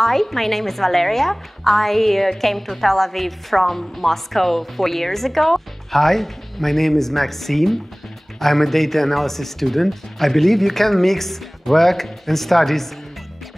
Hi, my name is Valeria. I uh, came to Tel Aviv from Moscow four years ago. Hi, my name is Maxime. I'm a data analysis student. I believe you can mix work and studies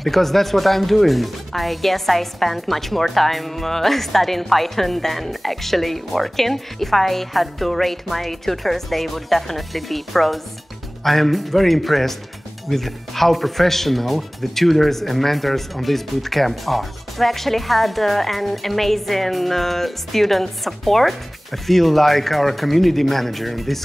because that's what I'm doing. I guess I spent much more time uh, studying Python than actually working. If I had to rate my tutors, they would definitely be pros. I am very impressed with how professional the tutors and mentors on this bootcamp are. We actually had uh, an amazing uh, student support. I feel like our community manager in this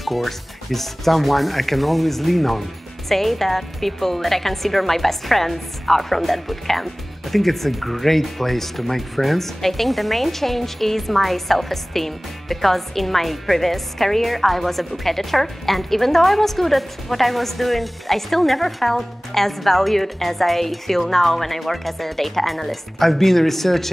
course is someone I can always lean on. Say that people that I consider my best friends are from that bootcamp. I think it's a great place to make friends. I think the main change is my self-esteem because in my previous career I was a book editor and even though I was good at what I was doing, I still never felt as valued as I feel now when I work as a data analyst. I've been a research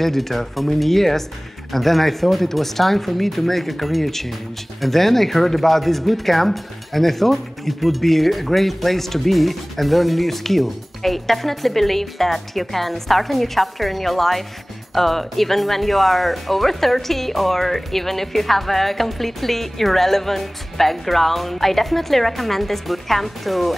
editor for many years and then I thought it was time for me to make a career change. And then I heard about this bootcamp and I thought it would be a great place to be and learn a new skill. I definitely believe that you can start a new chapter in your life uh, even when you are over 30 or even if you have a completely irrelevant background. I definitely recommend this bootcamp to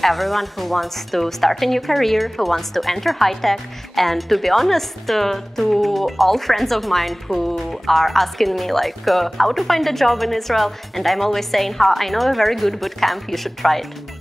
everyone who wants to start a new career, who wants to enter high tech, and to be honest, uh, to all friends of mine who are asking me like uh, how to find a job in Israel, and I'm always saying, how I know a very good bootcamp, you should try it.